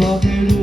บ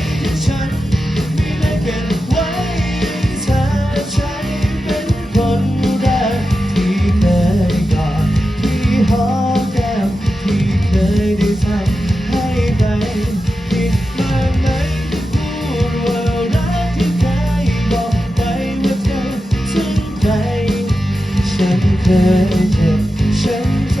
ยเจ็บฉันใจ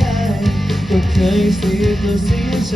ยายก็เคยเสียตัวเสียใจ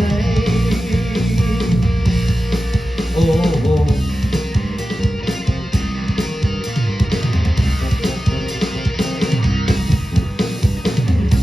โอ้โห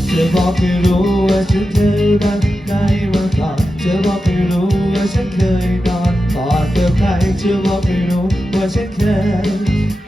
เธอบอกให้รู้ว่าฉันเคยรักใครมาก่อนเธอบอกให้รู้ว่าฉันเคยนอนกอดกับใครเธอบอกให้รู้ว่าฉันเคย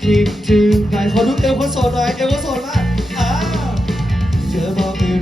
คิดถึงใครขอดูเอวคนโสดหน่อยเอวคนโสดมาก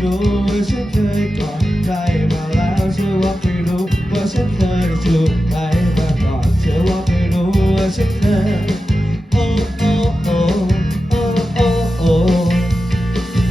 รู้ว่าฉันเคยกอดใครมาแล้วเธอบอกให้รู้ว่าฉันเคยจูบใครมาก่อนเธอบอกให้รู้ว่าฉันเคยโอ้โอ้โอ้โอ้โอ้โอ้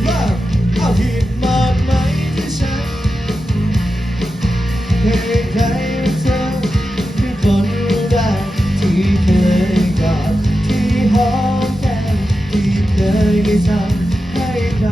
มาเอาผิดมาไหมที่ฉันเคยใครเธอคือคนแรกที่เคยกอดที่หอมแก้มที่เคยได้ทำให้ใคร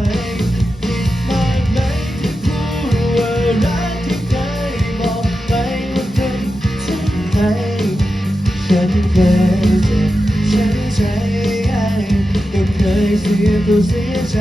ยเจ็บช้ำใจก็เคยเสียตัวเสียใจ